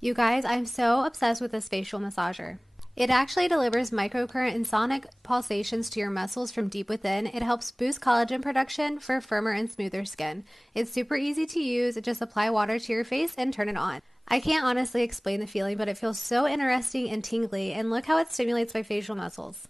You guys, I'm so obsessed with this facial massager. It actually delivers microcurrent and sonic pulsations to your muscles from deep within. It helps boost collagen production for firmer and smoother skin. It's super easy to use. Just apply water to your face and turn it on. I can't honestly explain the feeling, but it feels so interesting and tingly, and look how it stimulates my facial muscles.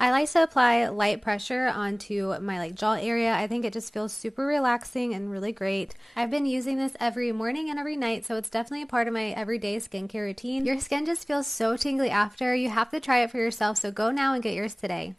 I like to apply light pressure onto my like jaw area. I think it just feels super relaxing and really great. I've been using this every morning and every night, so it's definitely a part of my everyday skincare routine. Your skin just feels so tingly after. You have to try it for yourself, so go now and get yours today.